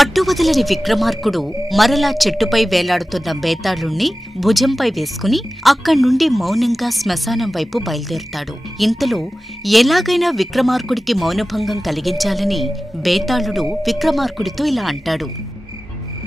పట్టువదలని విక్రమార్కుడు మరలా చెట్టుపై వేలాడుతున్న బేతాళుణ్ణి భుజంపై వేసుకుని అక్కడ్నుండి మౌనంగా శ్మశానం వైపు బయలుదేరుతాడు. ఇంతలో ఎలాగైనా విక్రమార్కుడికి మౌనభంగం కలిగించాలని బేతాళుడు విక్రమార్కుడితో ఇలా అంటాడు.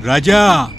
రాజా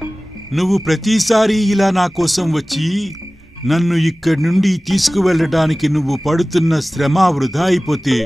నువ్వు ప్రతిసారి ఇలా నా కోసం వచ్చి నన్ను ఇక్కడి నుండి తీసుకువెళ్ళడానికి నువ్వు పడుతున్న శ్రమ వృధా అయిపోతే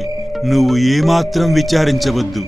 నువ్వు ఏమాత్రం విచారించవద్దు.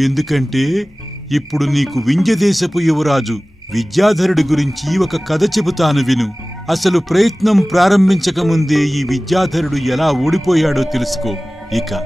ఎందుకంటే ఇప్పుడు నీకు వింజదేశపు యువరాజు విద్యాధరుడి గురించి ఒక కథ చెబుతాను విను. అసలు ప్రయత్నం ప్రారంభించకముందే ఈ విద్యాధరుడు ఎలా ఓడిపోయాడో తెలుసుకో. ఇక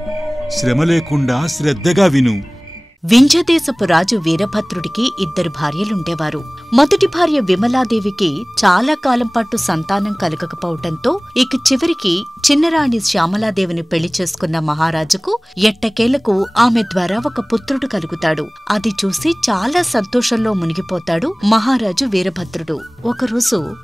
శ్రమ లేకుండా శ్రద్ధగా విను. వింజదేశపు రాజు వీరభద్రుడికి ఇద్దరు భార్యలుండేవారు. మొదటి భార్య విమలాదేవికి చాలా కాలం పాటు సంతానం కలగకపోవటంతో ఇక చివరికి చిన్నరాణి శ్యామలాదేవిని పెళ్ళి చేసుకున్న మహారాజుకు ఎట్టకేలకు ఆమె ద్వారా ఒక పుత్రుడు కలుగుతాడు. అది చూసి చాలా సంతోషంలో మునిగిపోతాడు మహారాజు వీరభద్రుడు. ఒకరోజు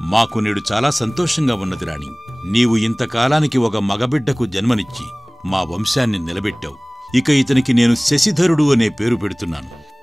మాకు నేడు చాలా సంతోషంగా ఉన్నది రాణి. నీవు ఇంతకాలానికి ఒక మగబిడ్డకు జన్మనిచ్చి మా వంశాన్ని నిలబెట్టావు. ఇక ఇతనికి నేను శశిధరుడు అనే పేరు పెడుతున్నాను.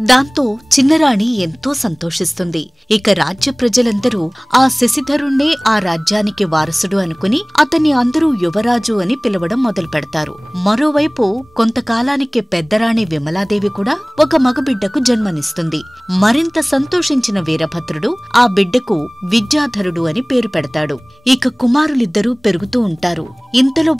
దాంతో చిన్నరాణి ఎంతో సంతోషిస్తుంది. ఇక రాజ్య ప్రజలందరూ ఆ శశిధరుణ్ణే ఆ రాజ్యానికి వారసుడు అనుకుని అతన్ని అందరూ యువరాజు అని పిలవడం మొదలు పెడతారు మరోవైపు కొంతకాలానికి పెద్దరాణి విమలాదేవి కూడా ఒక మగబిడ్డకు జన్మనిస్తుంది. మరింత సంతోషించిన వీరభద్రుడు ఆ బిడ్డకు విద్యాధరుడు అని పేరు పెడతాడు. ఇక కుమారులిద్దరూ పెరుగుతూ ఉంటారు. ఇంతలో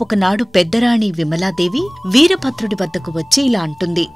ఒకనాడు పెద్దరాణి విమలాదేవి వీరభద్రుడి వద్దకు వచ్చి ఇలా అంటుంది.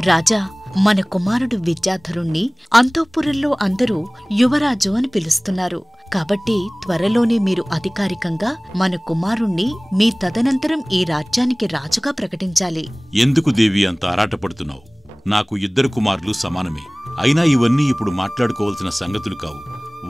రాజా మన కుమారుడు విద్యాధరుణ్ణి అంతఃపురంలో అందరూ యువరాజు అని పిలుస్తున్నారు. కాబట్టి త్వరలోనే మీరు అధికారికంగా మన కుమారుణ్ణి మీ తదనంతరం ఈ రాజ్యానికి రాజుగా ప్రకటించాలి. ఎందుకు దేవి అంత ఆరాటపడుతున్నావు? నాకు ఇద్దరు కుమారులు సమానమే. అయినా ఇవన్నీ ఇప్పుడు మాట్లాడుకోవాల్సిన సంగతులు కావు.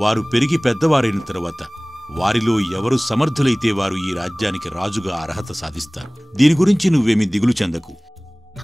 వారు పెరిగి పెద్దవారైన తరువాత వారిలో ఎవరు సమర్థులైతే వారు ఈ రాజ్యానికి రాజుగా అర్హత సాధిస్తారు. దీని గురించి నువ్వేమీ దిగులు చెందకు.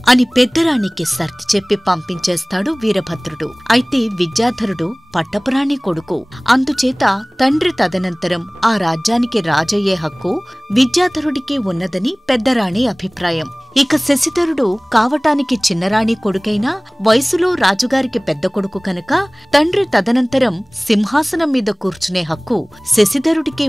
అని పెద్దరాణికి సర్ది చెప్పి పంపించేస్తాడు వీరభద్రుడు. అయితే విద్యాధరుడు పట్టపురాణి కొడుకు. అందుచేత తండ్రి తదనంతరం ఆ రాజ్యానికి రాజయ్యే హక్కు విద్యాధరుడికి ఉన్నదని పెద్దరాణి అభిప్రాయం. ఇక శశిధరుడు కావటానికి చిన్నరాణి కొడుకైనా వయసులో రాజుగారికి పెద్ద కొడుకు కనుక తండ్రి తదనంతరం సింహాసనం మీద కూర్చునే హక్కు శశిధరుడికి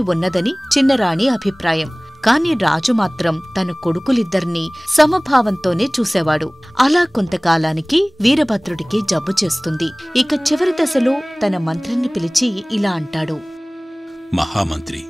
ఉన్నదని చిన్నరాణి అభిప్రాయం. కాని రాజు మాత్రం తన కొడుకులిద్దరినీ సమభావంతోనే చూసేవాడు. అలా కొంతకాలానికి వీరభద్రుడికి జబ్బు చేస్తుంది. ఇక చివరి దశలో తన మంత్రిని పిలిచి ఇలా అంటాడు. మహామంత్రి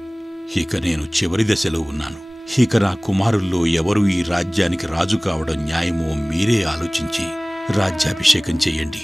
ఇక నేను చివరి దశలో ఉన్నాను. ఇక నా కుమారుల్లో ఎవరు ఈ రాజ్యానికి రాజు కావడం న్యాయమో మీరే ఆలోచించి రాజ్యాభిషేకం చెయ్యండి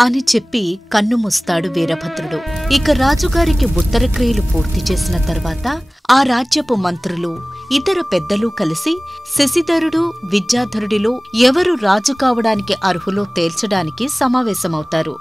అని చెప్పి కన్ను మూస్తాడు వీరభద్రుడు. ఇక రాజుగారికి ఉత్తరక్రియలు పూర్తి చేసిన తర్వాత ఆ రాజ్యపు మంత్రులు ఇతర పెద్దలు కలిసి శశిధరుడు విద్యాధరుడిలో ఎవరు రాజు కావడానికి అర్హులో తేల్చడానికి సమావేశమవుతారు.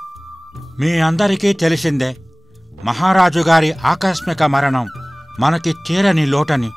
మీ అందరికీ తెలిసిందే మహారాజుగారి ఆకస్మిక మరణం మనకి తీరని లోటని.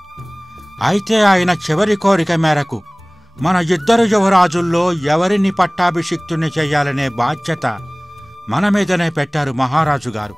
అయితే ఆయన చివరి కోరిక మేరకు మన ఇద్దరు యువరాజుల్లో ఎవరిని పట్టాభిషిక్తుని చేయాలనే బాధ్యత మన మీదనే పెట్టారు మహారాజు గారు.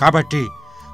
కాబట్టి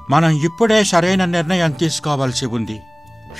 మనం ఇప్పుడే సరైన నిర్ణయం తీసుకోవాల్సి ఉంది.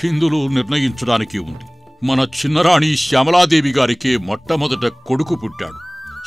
హిందులు నిర్ణయించడానికి ఉంది. మన చిన్నరాణి శ్యామలాదేవి గారికే మొట్టమొదట కొడుకు పుట్టాడు.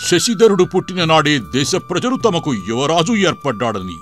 శశిధరుడు పుట్టిన నాడే దేశ ప్రజలు తమకు యువరాజు ఏర్పడ్డాడని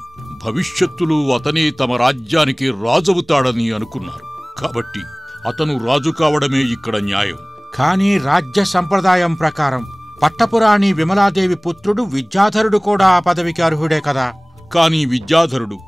భవిష్యత్తులో అతనే తమ రాజ్యానికి రాజవుతాడని అనుకున్నారు. కాబట్టి అతను రాజు కావడమే ఇక్కడ న్యాయం. కానీ రాజ్య సంప్రదాయం ప్రకారం పట్టపురాణి విమలాదేవి పుత్రుడు విద్యాధరుడు కూడా ఆ పదవికి అర్హుడే కదా. కాని విద్యాధరుడు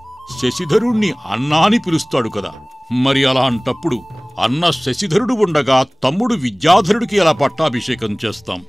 శశిధరుణ్ణి అన్నా అని పిలుస్తాడు కదా. మరి అలాంటప్పుడు అన్న శశిధరుడు ఉండగా తమ్ముడు విద్యాధరుడికి ఎలా పట్టాభిషేకం చేస్తాం?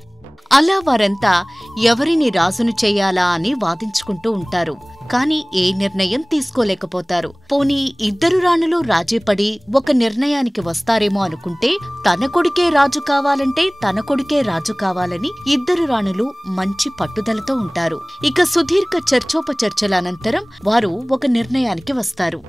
అలా వారంతా ఎవరిని రాజును చెయ్యాలా అని వాదించుకుంటూ ఉంటారు. కానీ ఏ నిర్ణయం తీసుకోలేకపోతారు. పోనీ ఇద్దరు రాణులు రాజీపడి ఒక నిర్ణయానికి వస్తారేమో అనుకుంటే తన కొడుకే రాజు కావాలంటే తన కొడుకే రాజు కావాలని ఇద్దరు రాణులు మంచి పట్టుదలతో ఉంటారు. ఇక సుదీర్ఘ చర్చోపచర్చల అనంతరం వారు ఒక నిర్ణయానికి వస్తారు.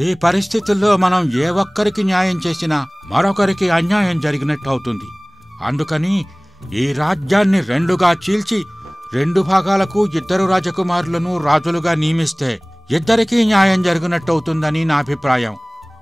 ఈ పరిస్థితుల్లో మనం ఏ ఒక్కరికి న్యాయం చేసినా మరొకరికి అన్యాయం జరిగినట్టు అవుతుంది. అందుకని ఈ రాజ్యాన్ని రెండుగా చీల్చి రెండు భాగాలకు ఇద్దరు రాజకుమారులను రాజులుగా నియమిస్తే ఇద్దరికీ న్యాయం జరిగినట్టు అవుతుందని నా అభిప్రాయం.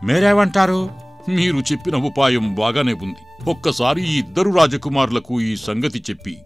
మీరేమంటారు? మీరు చెప్పిన ఉపాయం బాగానే ఉంది. ఒక్కసారి ఈ ఇద్దరు రాజకుమారులకు ఈ సంగతి చెప్పి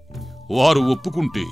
వారు ఒప్పుకుంటే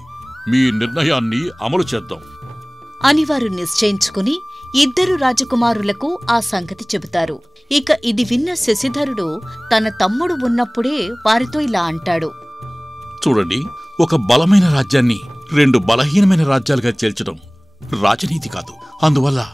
మీ నిర్ణయాన్ని అమలు చేద్దాం. అని వారు నిశ్చయించుకుని ఇద్దరు రాజకుమారులకు ఆ సంగతి చెబుతారు. ఇక ఇది విన్న శశిధరుడు తన తమ్ముడు ఉన్నప్పుడే వారితో ఇలా అంటాడు. చూడండి ఒక బలమైన రాజ్యాన్ని రెండు బలహీనమైన రాజ్యాలుగా చేల్చడం రాజనీతి కాదు. అందువల్ల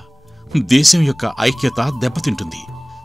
దేశం యొక్క ఐక్యత దెబ్బతింటుంది.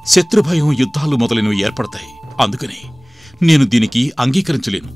శత్రుభయం యుద్ధాలు మొదలైనవి ఏర్పడతాయి. అందుకనే నేను దీనికి అంగీకరించలేను.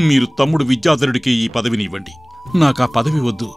మీరు తమ్ముడు విద్యాధరుడికి ఈ పదవిని ఇవ్వండి. నాకా పదవి వద్దు.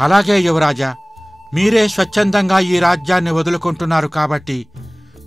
అలాగే యువరాజా మీరే స్వచ్ఛందంగా ఈ రాజ్యాన్ని వదులుకుంటున్నారు కాబట్టి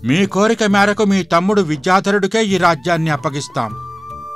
మీ కోరిక మేరకు మీ తమ్ముడు విద్యాధరుడికే ఈ రాజ్యాన్ని అప్పగిస్తాం.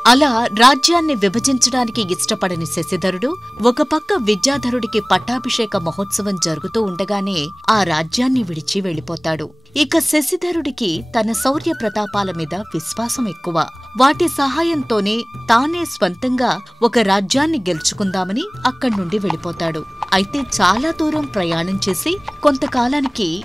అలా రాజ్యాన్ని విభజించడానికి ఇష్టపడని శశిధరుడు ఒకపక్క విద్యాధరుడికి పట్టాభిషేక మహోత్సవం జరుగుతూ ఉండగానే ఆ రాజ్యాన్ని విడిచి వెళ్ళిపోతాడు. ఇక శశిధరుడికి తన శౌర్య ప్రతాపాల మీద విశ్వాసం ఎక్కువ. వాటి సహాయంతోనే తానే స్వంతంగా ఒక రాజ్యాన్ని గెలుచుకుందామని అక్కడి నుండి వెళ్ళిపోతాడు. అయితే చాలా దూరం ప్రయాణం చేసి కొంతకాలానికి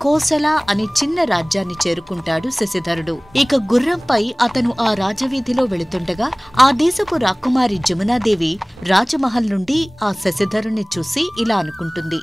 కోసల అనే చిన్న రాజ్యాన్ని చేరుకుంటాడు శశిధరుడు. ఇక గుర్రంపై అతను ఆ రాజవీధిలో వెళుతుండగా ఆ దేశపు రాకుమారి జమునాదేవి రాజమహల్ నుండి ఆ శశిధరుణ్ణి చూసి ఇలా అనుకుంటుంది.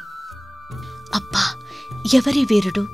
అబ్బా ఎవరి వీరుడు?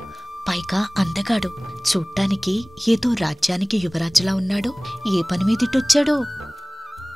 పైగా అందగాడు. చూడ్డానికి ఏదో రాజ్యానికి యువరాజులా ఉన్నాడు. ఏ పని మీదిటొచ్చాడో?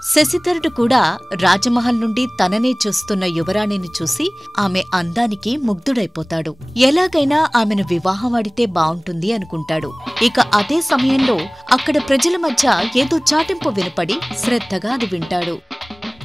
శశిధరుడు కూడా రాజమహల్ నుండి తననే చూస్తున్న యువరాణిని చూసి ఆమె అందానికి ముగ్ధుడైపోతాడు. ఎలాగైనా ఆమెను వివాహం ఆడితే బావుంటుంది అనుకుంటాడు. ఇక అదే సమయంలో అక్కడ ప్రజల మధ్య ఏదో చాటింపు వినపడి శ్రద్ధగా అది వింటాడు.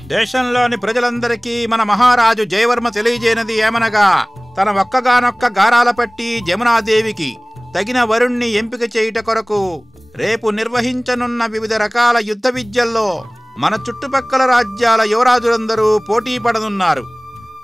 దేశంలోని ప్రజలందరికీ మన మహారాజు జయవర్మ తెలియజేయనది ఏమనగా తన ఒక్కగానొక్క గారాల పట్టి జమునాదేవికి తగిన వరుణ్ణి ఎంపిక చేయుట కొరకు రేపు నిర్వహించనున్న వివిధ రకాల యుద్ధ విద్యల్లో మన చుట్టుపక్కల రాజ్యాల యువరాజులందరూ పోటీ పడనున్నారు.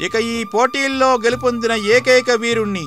ఇక ఈ పోటీల్లో గెలుపొందిన ఏకైక వీరుణ్ణి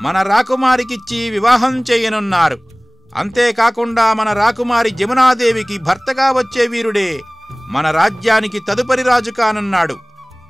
మన రాకుమారికిచ్చి వివాహం చేయనున్నారు. అంతేకాకుండా మన రాకుమారి జమునాదేవికి భర్తగా వచ్చే వీరుడే మన రాజ్యానికి తదుపరి రాజు కానున్నాడు.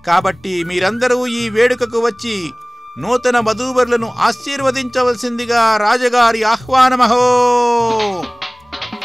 కాబట్టి మీరందరూ ఈ వేడుకకు వచ్చి నూతన వధూవరులను ఆశీర్వదించవలసిందిగా రాజుగారి ఆహ్వానమహో!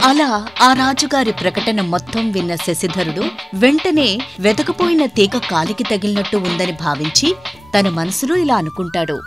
అలా ఆ రాజుగారి ప్రకటన మొత్తం విన్న శశిధరుడు వెంటనే వెతకపోయిన తీగ కాలికి తగిలినట్టు ఉందని భావించి తన మనసులో ఇలా అనుకుంటాడు.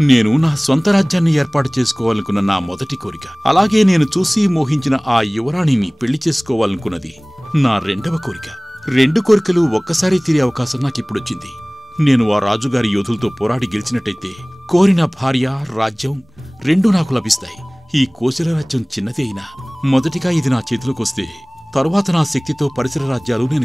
నేను నా సొంత రాజ్యాన్ని ఏర్పాటు చేసుకోవాలనుకున్న నా మొదటి కోరిక. అలాగే నేను చూసి మోహించిన ఆ యువరాణిని పెళ్ళి చేసుకోవాలనుకున్నది నా రెండవ కోరిక. రెండు కోరికలు ఒక్కసారి తీరే అవకాశం నాకిప్పుడొచ్చింది నేను ఆ రాజుగారి యోధులతో పోరాడి గెలిచినట్టయితే కోరిన భార్య రాజ్యం రెండూ నాకు లభిస్తాయి. ఈ కోశల రాజ్యం చిన్నదే అయినా మొదటిగా ఇది నా చేతిలోకొస్తే తరువాత నా శక్తితో పరిసర రాజ్యాలు నేను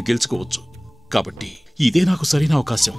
గెలుచుకోవచ్చు. కాబట్టి ఇదే నాకు సరైన అవకాశం.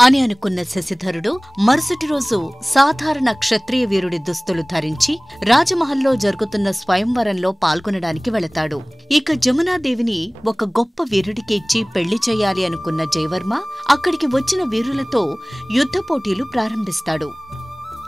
అని అనుకున్న శశిధరుడు మరుసటి రోజు సాధారణ క్షత్రియ వీరుడి దుస్తులు ధరించి రాజమహల్లో జరుగుతున్న స్వయంవరంలో పాల్గొనడానికి వెళతాడు. ఇక జమునాదేవిని ఒక గొప్ప వీరుడికి ఇచ్చి పెళ్ళి చేయాలి అనుకున్న జయవర్మ అక్కడికి వచ్చిన వీరులతో యుద్ధ పోటీలు ప్రారంభిస్తాడు.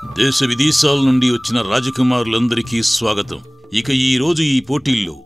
దేశ విదేశాల నుండి వచ్చిన రాజకుమారులందరికీ స్వాగతం. ఇక ఈ రోజు ఈ పోటీల్లో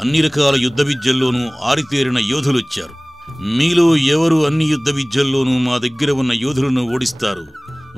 అన్ని రకాల యుద్ధ విద్యల్లోనూ ఆరితేరిన యోధులొచ్చారు మీలో ఎవరు అన్ని యుద్ధ విద్యల్లోనూ మా దగ్గర ఉన్న యోధులను ఓడిస్తారు?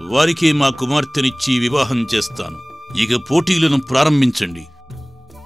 వారికే మా కుమార్తెనిచ్చి వివాహం చేస్తాను. ఇక పోటీలను ప్రారంభించండి.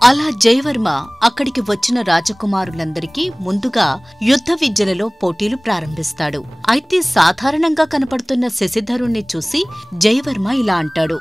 అలా జయవర్మ అక్కడికి వచ్చిన రాజకుమారులందరికీ ముందుగా యుద్ధ విద్యలలో పోటీలు ప్రారంభిస్తాడు. అయితే సాధారణంగా కనపడుతున్న శశిధరుణ్ణి చూసి జయవర్మ ఇలా అంటాడు.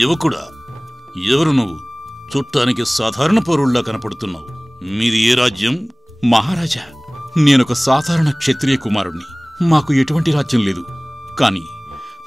యువకుడా ఎవరు నువ్వు? చూడటానికి సాధారణ పౌరుల్లా కనపడుతున్నావు. మీది ఏ రాజ్యం? మహారాజా నేనొక సాధారణ క్షత్రియ కుమారుణ్ణి. మాకు ఎటువంటి రాజ్యం లేదు. కాని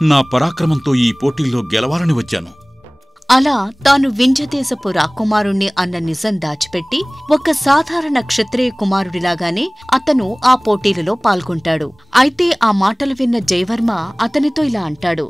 నా పరాక్రమంతో ఈ పోటీల్లో గెలవాలని వచ్చాను. అలా తాను వింజదేశపు రాకుమారుణ్ణి అన్న నిజం దాచిపెట్టి ఒక సాధారణ క్షత్రియ కుమారుడిలాగానే అతను ఆ పోటీలలో పాల్గొంటాడు. అయితే ఆ మాటలు విన్న జయవర్మ అతనితో ఇలా అంటాడు.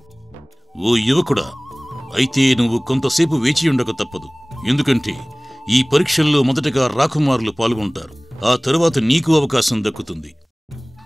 ఓ యువకుడా అయితే నువ్వు కొంతసేపు వేచి ఉండక తప్పదు. ఎందుకంటే ఈ పరీక్షల్లో మొదటగా రాకుమారులు పాల్గొంటారు. ఆ తరువాత నీకు అవకాశం దక్కుతుంది.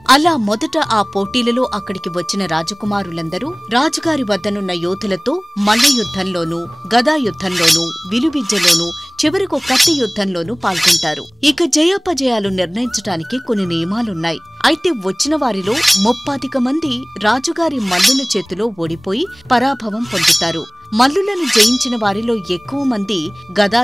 అలా మొదట ఆ పోటీలలో అక్కడికి వచ్చిన రాజకుమారులందరూ రాజుగారి వద్దనున్న యోధులతో మల్ల యుద్ధంలోనూ గదా యుద్ధంలోనూ విలువిద్యలోనూ చివరకు కత్తి యుద్ధంలోనూ పాల్గొంటారు. ఇక జయాపజయాలు నిర్ణయించటానికి కొన్ని నియమాలున్నాయి. అయితే వచ్చిన వారిలో ముప్పాతిక మంది రాజుగారి మల్లుల చేతిలో ఓడిపోయి పరాభవం పొందుతారు. మల్లులను జయించిన వారిలో ఎక్కువ మంది గదా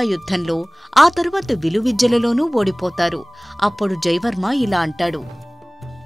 యుద్ధంలో ఆ తరువాత విలువిద్యలలోనూ ఓడిపోతారు. అప్పుడు జయవర్మ ఇలా అంటాడు.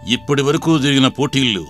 ఇప్పటి వరకు జరిగిన పోటీల్లో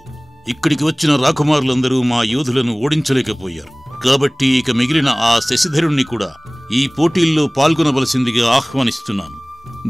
ఇక్కడికి వచ్చిన రాకుమారులందరూ మా యోధులను ఓడించలేకపోయారు. కాబట్టి ఇక మిగిలిన ఆ శశిధరుణ్ణి కూడా ఈ పోటీల్లో పాల్గొనవలసిందిగా ఆహ్వానిస్తున్నాను.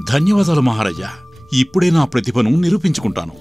ధన్యవాదాలు మహారాజా. ఇప్పుడే నా ప్రతిభను నిరూపించుకుంటాను.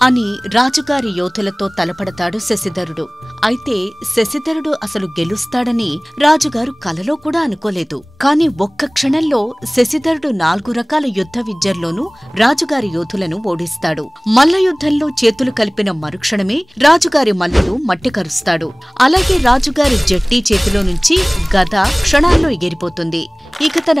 అని రాజుగారి యోధులతో తలపడతాడు శశిధరుడు. అయితే శశిధరుడు అసలు గెలుస్తాడని రాజుగారు కలలో కూడా అనుకోలేదు. కాని ఒక్క క్షణంలో శశిధరుడు నాలుగు రకాల యుద్ధ విద్యల్లోనూ రాజుగారి యోధులను ఓడిస్తాడు. మల్ల యుద్ధంలో చేతులు కలిపిన మరుక్షణమే రాజుగారి మల్లుడు మట్టి కరుస్తాడు. అలాగే రాజుగారి జట్టి చేతిలో నుంచి గద క్షణాల్లో ఎగిరిపోతుంది. ఇక తన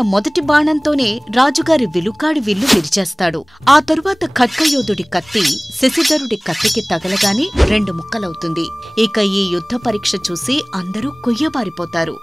మొదటి బాణంతోనే రాజుగారి విలుకాడి విల్లు విరిచేస్తాడు. ఆ తరువాత ఖడ్గయోధుడి కత్తి శశిధరుడి కత్తికి తగలగానే రెండు ముక్కలవుతుంది. ఇక ఈ యుద్ధ పరీక్ష చూసి అందరూ కొయ్యబారిపోతారు.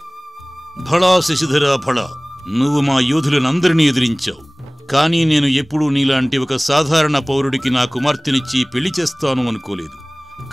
భళా శశిధర భళ. నువ్వు మా యోధులనందరినీ ఎదిరించావు. కానీ నేను ఎప్పుడూ నీలాంటి ఒక సాధారణ పౌరుడికి నా కుమార్తెనిచ్చి పెళ్ళి చేస్తాను అనుకోలేదు.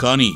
కానీ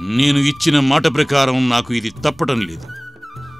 నేను ఇచ్చిన మాట ప్రకారం నాకు ఇది తప్పటం లేదు.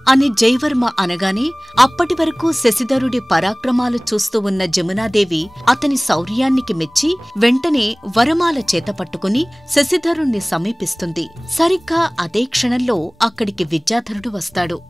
అని జయవర్మ అనగానే అప్పటి వరకు శశిధరుడి పరాక్రమాలు చూస్తూ ఉన్న జమునాదేవి అతని శౌర్యానికి మెచ్చి వెంటనే వరమాల చేత పట్టుకుని శశిధరుణ్ణి సమీపిస్తుంది. సరిగ్గా అదే క్షణంలో అక్కడికి విద్యాధరుడు వస్తాడు.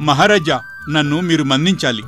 మహారాజా నన్ను మీరు మన్నించాలి.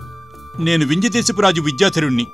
నేను వింజదేశపురాజు విద్యాధరుణ్ణి.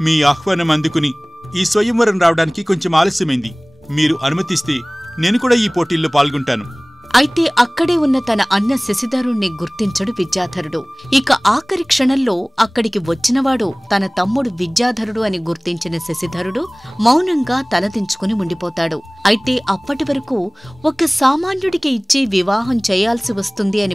మీ ఆహ్వానం అందుకుని ఈ స్వయంవరం రావడానికి కొంచెం ఆలస్యమైంది. మీరు అనుమతిస్తే నేను కూడా ఈ పోటీల్లో పాల్గొంటాను. అయితే అక్కడే ఉన్న తన అన్న శశిధరుణ్ణి గుర్తించడు విద్యాధరుడు. ఇక ఆఖరి క్షణంలో అక్కడికి వచ్చినవాడు తన తమ్ముడు విద్యాధరుడు అని గుర్తించిన శశిధరుడు మౌనంగా తలదించుకుని ఉండిపోతాడు. అయితే అప్పటి వరకు ఒక సామాన్యుడికి ఇచ్చి వివాహం చేయాల్సి వస్తుంది అని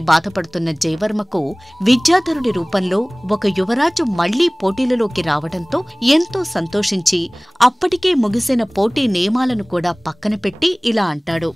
బాధపడుతున్న జయవర్మకు విద్యాధరుడి రూపంలో ఒక యువరాజు మళ్ళీ పోటీలలోకి రావడంతో ఎంతో సంతోషించి అప్పటికే ముగిసిన పోటీ నియమాలను కూడా పక్కన పెట్టి ఇలా అంటాడు.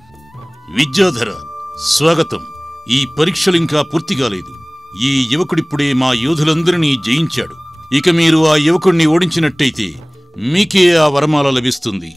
విద్యాధర స్వాగతం. ఈ పరీక్షలింకా పూర్తి కాలేదు ఈ యువకుడిప్పుడే మా యోధులందరినీ జయించాడు. ఇక మీరు ఆ యువకుణ్ణి ఓడించినట్టయితే మీకే ఆ వరమాల లభిస్తుంది.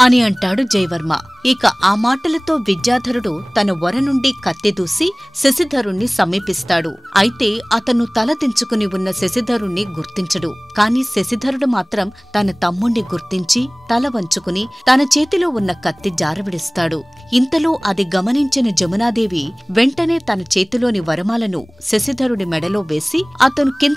అని అంటాడు జయవర్మ. ఇక ఆ మాటలతో విద్యాధరుడు తన వర నుండి కత్తిదూసి శశిధరుణ్ణి సమీపిస్తాడు. అయితే అతను తలదించుకుని ఉన్న శశిధరుణ్ణి గుర్తించడు. కాని శశిధరుడు మాత్రం తన తమ్ముణ్ణి గుర్తించి తల వంచుకుని తన చేతిలో ఉన్న కత్తి జారవిడిస్తాడు. ఇంతలో అది గమనించిన జమునాదేవి వెంటనే తన చేతిలోని వరమాలను శశిధరుడి మెడలో వేసి అతను కింద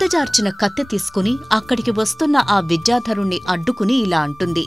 జార్చిన కత్తి తీసుకుని అక్కడికి వస్తున్న ఆ విద్యాధరుణ్ణి అడ్డుకుని ఇలా అంటుంది.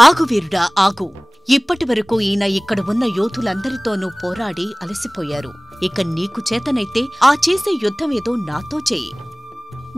ఆగు వీరుడా ఆగు. ఇప్పటి వరకు ఈయన ఇక్కడ ఉన్న యోధులందరితోనూ పోరాడి అలసిపోయారు. ఇక నీకు చేతనైతే ఆ చేసే యుద్ధమేదో నాతో చెయ్యి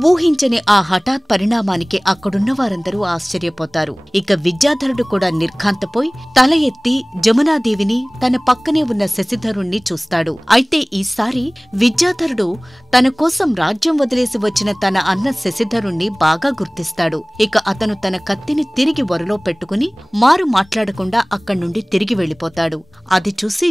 ఊహించని ఆ హఠాత్ పరిణామానికి అక్కడున్న వారందరూ ఆశ్చర్యపోతారు. ఇక విద్యాధరుడు కూడా నిర్ఘాంతపోయి తల ఎత్తి జమునాదేవిని తన పక్కనే ఉన్న శశిధరుణ్ణి చూస్తాడు. అయితే ఈసారి విద్యాధరుడు తన కోసం రాజ్యం వదిలేసి వచ్చిన తన అన్న శశిధరుణ్ణి బాగా గుర్తిస్తాడు. ఇక అతను తన కత్తిని తిరిగి వరలో పెట్టుకుని మారు మాట్లాడకుండా అక్కడి నుండి తిరిగి వెళ్ళిపోతాడు. అది చూసి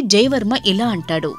జయవర్మ ఇలా అంటాడు.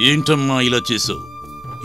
ఏంటమ్మా ఇలా చేసావు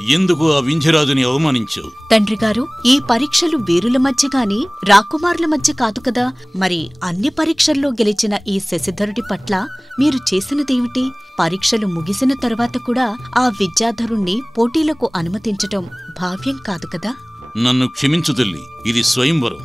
ఎందుకు ఆ వింధ్యరాజుని అవమానించావు తండ్రిగారు ఈ పరీక్షలు వీరుల మధ్య గాని రాకుమారుల మధ్య కాదు కదా? మరి అన్ని పరీక్షల్లో గెలిచిన ఈ శశిధరుడి పట్ల మీరు చేసినదేమిటి? పరీక్షలు ముగిసిన తర్వాత కూడా ఆ విద్యాధరుణ్ణి పోటీలకు అనుమతించటం భావ్యం కాదు కదా? నన్ను క్షమించు తల్లి ఇది స్వయంవరం.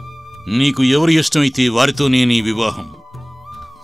నీకు ఎవరు ఇష్టమైతే వారితోనే నీ వివాహం.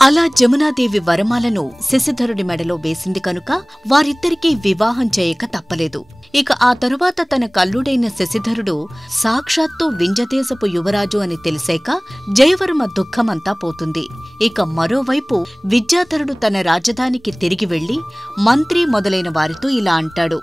అలా జమునాదేవి వరమాలను శశిధరుడి మెడలో వేసింది కనుక వారిద్దరికీ వివాహం చేయక తప్పలేదు. ఇక ఆ తరువాత తన కల్లుడైన శశిధరుడు సాక్షాత్తు వింజదేశపు యువరాజు అని తెలిసాక జయవర్మ దుఃఖమంతా పోతుంది. ఇక మరోవైపు విద్యాధరుడు తన రాజధానికి తిరిగి వెళ్ళి మంత్రి మొదలైన వారితో ఇలా అంటాడు.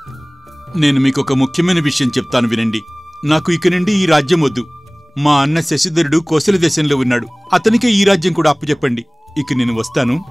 నేను మీకు ఒక ముఖ్యమైన విషయం చెప్తాను వినండి. నాకు ఇక నుండి ఈ రాజ్యం వద్దు. మా అన్న శశిధరుడు కోసల దేశంలో ఉన్నాడు. అతనికే ఈ రాజ్యం కూడా అప్పచెప్పండి. ఇక నేను వస్తాను.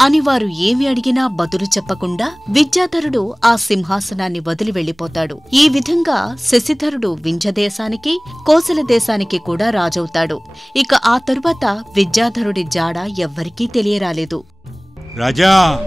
అని వారు ఏమి అడిగినా బదులు చెప్పకుండా విద్యాధరుడు ఆ సింహాసనాన్ని వదిలి వెళ్ళిపోతాడు ఈ విధంగా శశిధరుడు వింజదేశానికి కోసల దేశానికి కూడా రాజవుతాడు. ఇక ఆ తరువాత విద్యాధరుడి జాడ ఎవ్వరికీ తెలియరాలేదు. రాజా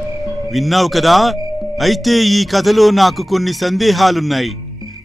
విన్నావు కదా? అయితే ఈ కథలో నాకు కొన్ని సందేహాలున్నాయి.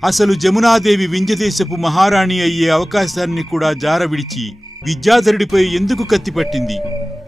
అసలు జమునాదేవి వింజదేశపు మహారాణి అయ్యే అవకాశాన్ని కూడా జారవిడిచి విద్యాధరుడిపై ఎందుకు కత్తిపట్టింది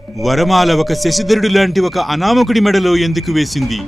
వరమాల ఒక శశిధరుడు లాంటి ఒక అనామకుడి మెడలో ఎందుకు వేసింది?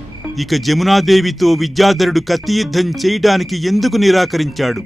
ఇక జమునాదేవితో విద్యాధరుడు కత్తి యుద్ధం చేయడానికి ఎందుకు నిరాకరించాడు?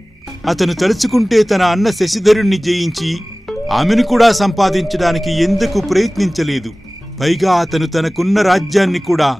అతను తలుచుకుంటే తన అన్న శశిధరుణ్ణి జయించి ఆమెను కూడా సంపాదించడానికి ఎందుకు ప్రయత్నించలేదు? పైగా అతను తనకున్న రాజ్యాన్ని కూడా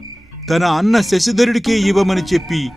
తన అన్న శశిధరుడికే ఇవ్వమని చెప్పి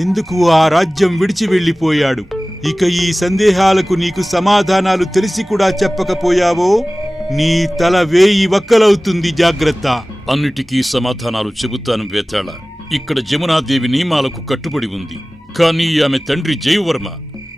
ఎందుకు ఆ రాజ్యం విడిచి వెళ్ళిపోయాడు? ఇక ఈ సందేహాలకు నీకు సమాధానాలు తెలిసి కూడా చెప్పకపోయావో? నీ తల వేయి వక్కలవుతుంది జాగ్రత్త. అన్నిటికీ సమాధానాలు చెబుతాను వేతాళ. ఇక్కడ జమునాదేవి నియమాలకు కట్టుబడి ఉంది. కానీ ఆమె తండ్రి జయవర్మ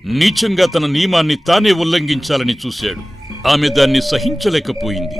నీచంగా తన నియమాన్ని తానే ఉల్లంఘించాలని చూశాడు. ఆమె దాన్ని సహించలేకపోయింది.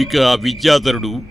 ఇక ఆ విద్యాధరుడు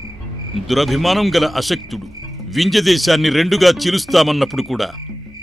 దురభిమానం గల అశక్తుడు వింజదేశాన్ని రెండుగా చీలుస్తామన్నప్పుడు కూడా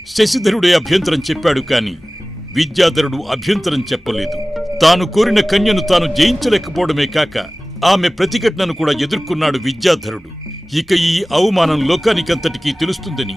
శశిధరుడే అభ్యంతరం చెప్పాడు కాని విద్యాధరుడు అభ్యంతరం చెప్పలేదు. తాను కోరిన కన్యను తాను జయించలేకపోవడమే కాక ఆమె ప్రతిఘటనను కూడా ఎదుర్కొన్నాడు విద్యాధరుడు. ఇక ఈ అవమానం లోకానికంతటికీ తెలుస్తుందని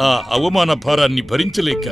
ఆ అవమాన భారాన్ని భరించలేక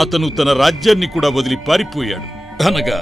అతను తన రాజ్యాన్ని కూడా వదిలి పారిపోయాడు. అనగా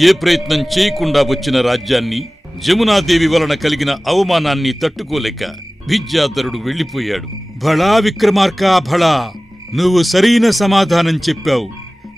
ఏ ప్రయత్నం చేయకుండా వచ్చిన రాజ్యాన్ని జమునాదేవి వలన కలిగిన అవమానాన్ని తట్టుకోలేక విద్యాధరుడు వెళ్ళిపోయాడు. భళా విక్రమార్క భళా! నువ్వు సరైన సమాధానం చెప్పావు.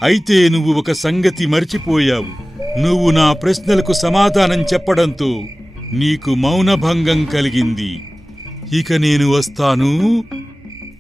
అయితే నువ్వు ఒక సంగతి మర్చిపోయావు. నువ్వు నా ప్రశ్నలకు సమాధానం చెప్పడంతో నీకు మౌనభంగం కలిగింది. ఇక నేను వస్తాను.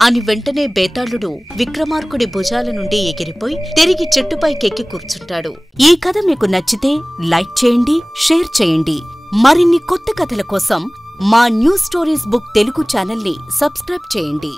అని వెంటనే బేతాళుడు విక్రమార్కుడి భుజాల నుండి ఎగిరిపోయి తిరిగి చెట్టుపైకెక్కి కూర్చుంటాడు. ఈ కథ మీకు నచ్చితే లైక్ చేయండి షేర్ చేయండి. మరిన్ని కొత్త కథల కోసం మా న్యూ స్టోరీస్ బుక్ తెలుగు ఛానల్ని సబ్స్క్రైబ్ చేయండి.